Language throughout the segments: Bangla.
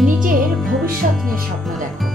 নিজের ভবিষ্যৎ নিয়ে স্বপ্ন দেখো।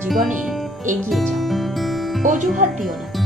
জীবনে এগিয়ে যাও। অজুহাত দিও না।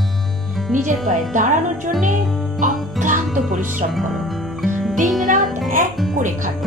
নিজের পায়ে দাঁড়ানোর জন্য অক্লান্ত পরিশ্রম করো। দিন রাত এক করে খাটো।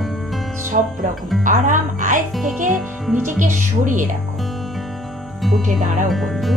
সব রকম আরাম আয় থেকে নিজেকে সরিয়ে রাখো। উঠে দাঁড়াও বন্ধু।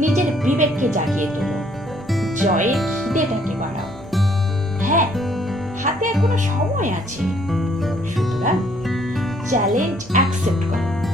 নিজের বিবেককে জাগিয়ে তোলো। জয়ের খিদেটাকে বাড়াও। হ্যাঁ হাতে এখনও সময় আছে। চ্যালেঞ্জ অ্যাকসেপ্ট করো।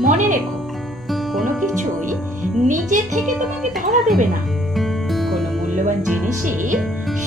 মনে রেখো, কোনো কিছুই নিজে থেকে তোমাকে ধরা দেবে না। কোনো মূল্যবান জিনিসই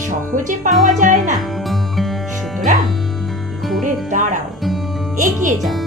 সহজে পাওয়া যায় না। সুতরাং ঘুরে দাঁড়াও, এগিয়ে যাও।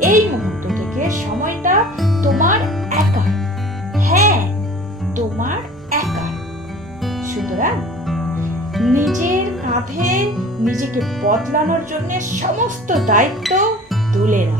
এই মুহূর্ত থেকে সময়টা তোমার একার। হ্যাঁ তোমার একার। সুতরাং নিজের কাঁধে নিজেকে বদলানোর জন্য সমস্ত দায়িত্ব చూలేరా